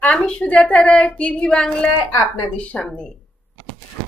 আমি সুজাতা রায় টিভি বাংলায় আপনাদের সামনে।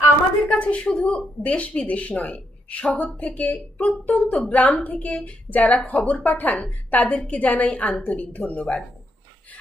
আমাদের কাছে শুধু দেশ বিদেশ নয়, শহর থেকে, প্রত্যন্ত গ্রাম থেকে যারা খবর পাঠান, তাদেরকে জানাই আন্তরিক ধন্যবাদ।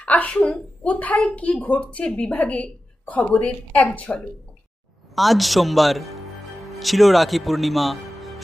আসুন, কোথায় কি ঘটছে বিভাগে খবরের এক ঝলক। আজ সোমবার ছিল রাখি পূর্ণিমা।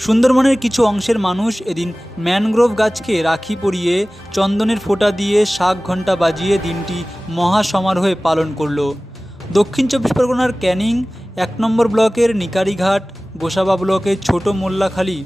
সুন্দরবনের কিছু অংশের মানুষ এদিন ম্যানগ্রোভ গাছকে রাখি পরিয়ে চন্দনের ফোঁটা দিয়ে শাক ঘণ্টা বাজিয়ে দিনটি মহা সমারোহে পালন করল। দক্ষিণ চব্বিশ পরগনার ক্যানিং, এক নম্বর ব্লকের নিকারিঘাট, গোসাবা ব্লকের ছোট মোল্লাখালী,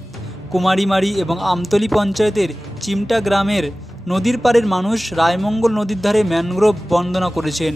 কুমারীমারি এবং আমতলি পঞ্চায়েতের চিমটা গ্রামের নদীর পাড়ের মানুষ রায়মঙ্গল নদীর ধারে ম্যানগ্রোভ বন্দনা করেছেন।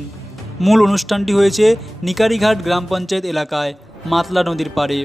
মূল অনুষ্ঠানটি হয়েছে নিকারিঘাট গ্রাম পঞ্চায়েত এলাকায়, মাতলা নদীর পাড়ে।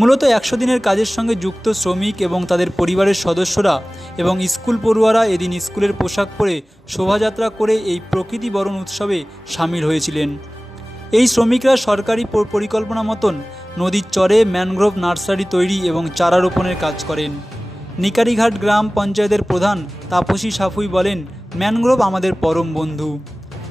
মূলত একশো দিনের কাজের সঙ্গে যুক্ত শ্রমিক এবং তাদের পরিবারের সদস্যরা এবং স্কুল পড়ুয়ারা এদিন স্কুলের পোশাক পরে শোভাযাত্রা করে এই প্রকৃতি বরণ উৎসবে সামিল হয়েছিলেন। এই শ্রমিকরা সরকারি পরিকল্পনা মতন নদীর চরে ম্যানগ্রোভ নার্সারি তৈরি এবং চারা রোপণের কাজ করেন। নিকারিঘাট গ্রাম পঞ্চায়েতের প্রধান তাপসী সাফুই বলেন, ম্যানগ্রোভ আমাদের পরম বন্ধু।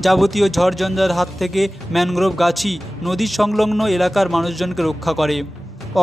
যাবতীয় ঝড় ঝঞ্ঝার হাত থেকে ম্যানগ্রোভ গাছই নদী সংলগ্ন এলাকার মানুষজনকে রক্ষা করে।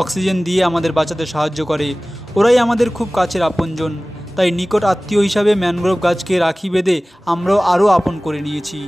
অক্সিজেন দিয়ে আমাদের বাঁচাতে সাহায্য করে। ওরাই আমাদের খুব কাছের আপনজন। তাই নিকট আত্মীয় হিসাবে ম্যানগ্রোভ গাছকে রাখি বেঁধে আমরাও আরও আপন করে নিয়েছি।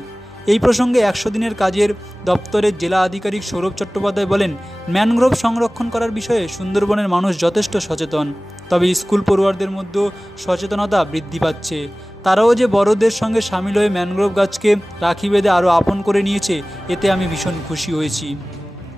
এই প্রসঙ্গে একশো দিনের কাজের দপ্তরের জেলা আধিকারিক সৌরভ চট্টোপাধ্যায় বলেন, ম্যানগ্রোভ সংরক্ষণ করার বিষয়ে সুন্দরবনের মানুষ যথেষ্ট সচেতন। তবে স্কুল পড়ুয়ারদের মধ্যেও সচেতনতা বৃদ্ধি পাচ্ছে। তারাও যে বড়দের সঙ্গে সামিল হয়ে ম্যানগ্রোভ গাছকে রাখি বেঁধে আরও আপন করে নিয়েছে, এতে আমি ভীষণ খুশি হয়েছি।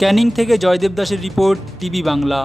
ক্যানিং থেকে জয়দেব দাসের রিপোর্ট, টিভি বাংলা।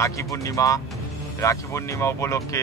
রাখি পূর্ণিমা রাখি পূর্ণিমা উপলক্ষে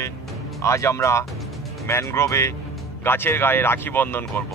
আজ আমরা ম্যানগ্রোভে গাছের গায়ে রাখি বন্ধন করব।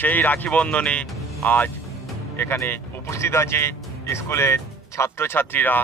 সেই রাখি বন্ধনে আজ এখানে উপস্থিত আছে স্কুলের ছাত্রছাত্রীরা।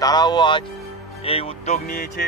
তারাও আজ এই উদ্যোগ নিয়েছে,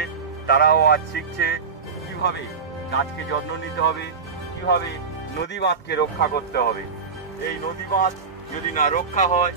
তারাও আজ শিখছে কীভাবে গাছকে যত্ন নিতে হবে, কীভাবে নদী বাঁধকে রক্ষা করতে হবে। এই নদী বাঁধ যদি না রক্ষা হয়,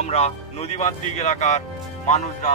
আমরা নদী মাতৃক এলাকার মানুষরা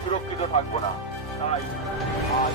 সুরক্ষিত থাকব না। তাই আজ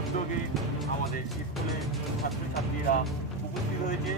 উদ্যোগে আমাদের স্কুলের ছাত্রছাত্রীরা উপস্থিত হয়েছে।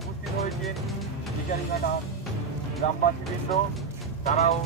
উপস্থিত হয়েছে বিচারিঘাটা গ্রামবাসীবৃন্দ। তারাও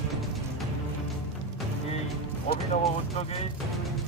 এই অভিনব উদ্যোগে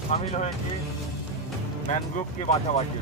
সামিল হয়েছে ম্যানগ্রোভকে বাঁচাবাঁচি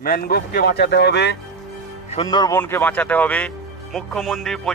ম্যানগ্রোভকে বাঁচাতে হবে। সুন্দরবনকে বাঁচাতে হবে। মুখ্যমন্ত্রীর প্র-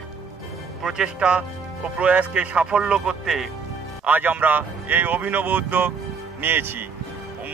প্রচেষ্টা ও প্রয়াসকে সাফল্য করতে আজ আমরা এই অভিনব উদ্যোগ নিয়েছি।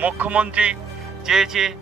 মুখ্যমন্ত্রী চেয়েছে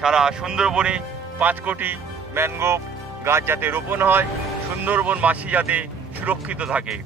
সারা সুন্দরবনে পাঁচ কোটি ম্যানগ্রোভ গাছ যাতে রোপণ হয়, সুন্দরবনবাসী যাতে সুরক্ষিত থাকে।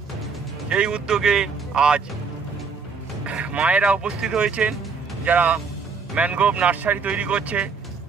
এই উদ্যোগে আজ মায়েরা উপস্থিত হয়েছেন। যারা ম্যানগ্রোভ নার্সারি তৈরি করছে,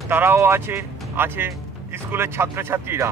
তারাও আছে আছে স্কুলের ছাত্রছাত্রীরা।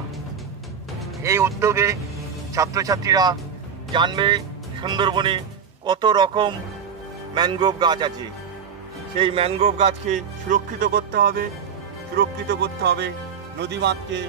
এই উদ্যোগে ছাত্রছাত্রীরা জানবে সুন্দরবনে কত রকম ম্যানগ্রোভ গাছ আছে। সেই ম্যানগ্রোভ গাছকে সুরক্ষিত করতে হবে, সুরক্ষিত করতে হবে নদীমাতকে,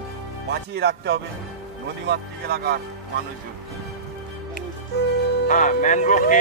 বাঁচিয়ে রাখতে হবে নদীমাতৃক এলাকার মানুষজন। হ্যাঁ ম্যানগ্রোভকে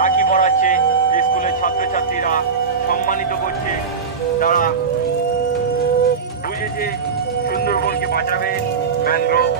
রাখি পড়াচ্ছে স্কুলের ছাত্রছাত্রীরা সম্মানিত করছে, তারা ম্যানগ্রোভ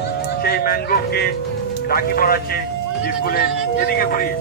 সেই ম্যানগ্রোভকে রাখি পড়াচ্ছে স্কুলের এদিকে ঘুরিয়ে।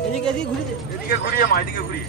এদিকে ঘুরিয়ে মা এদিকে ঘুরিয়ে।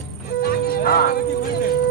হ্যাঁ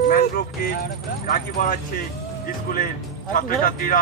ম্যানগ্রোভকে রাখি পড়াচ্ছে স্কুলের ছাত্রছাত্রীরা।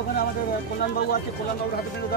ওখানে আমাদের কল্যাণবাবু আছে কল্যাণবাবুর হাতে ফেলে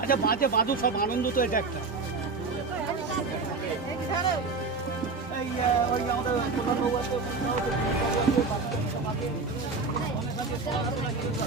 আচ্ছা বাঁধে বাঁধো সব আনন্দ তো এটা একটা কল্যাণবাবু আছে আমাদের কল্যাণবাবু আছে, বাচ্চা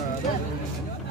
আছে।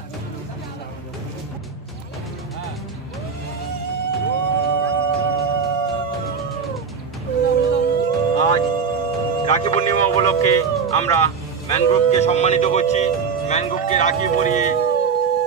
রাখি পূর্ণিমা উপলক্ষে আমরা ম্যানগ্রোভকে সম্মানিত করছি। ম্যানগ্রোভকে রাখি পরিয়ে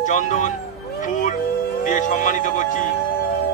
চন্দন, ফুল দিয়ে সম্মানিত করছি।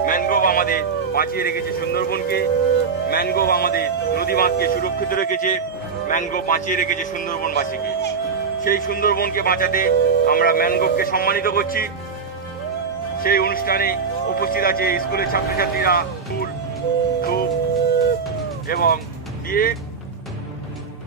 ম্যানগ্রোভ আমাদের বাঁচিয়ে রেখেছে সুন্দরবনকে। ম্যানগ্রোভ আমাদের নদীমাতকে সুরক্ষিত রেখেছে। ম্যানগ্রোভ বাঁচিয়ে রেখেছে সুন্দরবনবাসীকে। সেই সুন্দরবনকে বাঁচাতে আমরা ম্যানগ্রোভকে সম্মানিত করছি। সেই অনুষ্ঠানে উপস্থিত আছে স্কুলের ছাত্রছাত্রীরা ফুল ধূপ এবং দিয়ে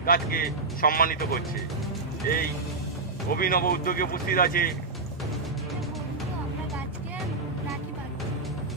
গাছকে সম্মানিত করছে। এই অভিনব উদ্যোগে উপস্থিত আছে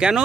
কেন?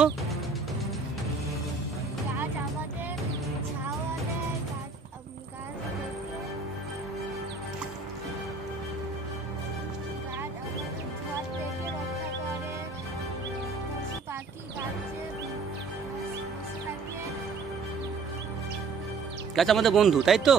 গাছ আমাদের বন্ধু তাই তো?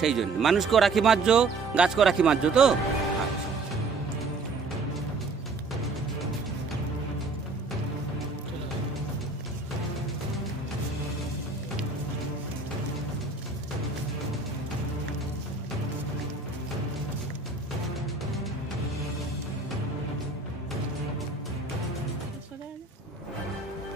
সেই জন্য। মানুষকেও রাখি মারছো গাছকেও রাখি মারছো তো?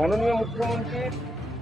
মাননীয় মুখ্যমন্ত্রীর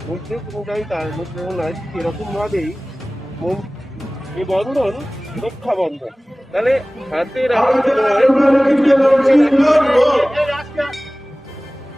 নির্দেশ অনুযায়ী তার মধ্যে নাই এরকম ভাবেই মন- এই বন্ধন রক্ষাবন্ধন তাহলে হাতে নয়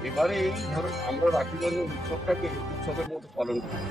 এবারে এই ধরো আমরা রাখি বন্ধন উৎসবটাকে উৎসবের মতো পালন করি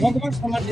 ভগবান সমাজ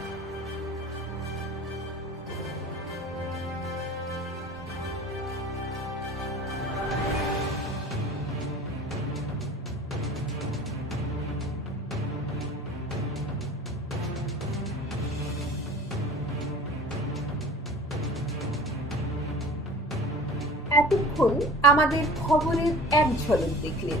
এতক্ষণ আমাদের খবরের এক ঝলক দেখলেন।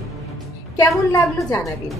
কেমন লাগল জানাবেন।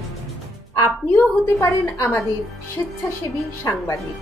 আপনিও হতে পারেন আমাদের স্বেচ্ছাসেবী সাংবাদিক।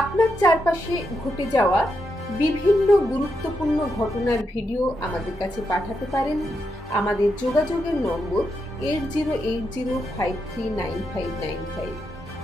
আপনার চারপাশে ঘটে যাওয়া বিভিন্ন গুরুত্বপূর্ণ ঘটনার ভিডিও আমাদের কাছে পাঠাতে পারেন। আমাদের যোগাযোগের নম্বর eight zero eight zero five three nine five nine five.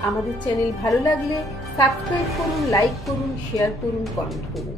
আমাদের চ্যানেল ভালো লাগলে সাবস্ক্রাইব করুন, লাইক করুন, শেয়ার করুন, কমেন্ট করুন।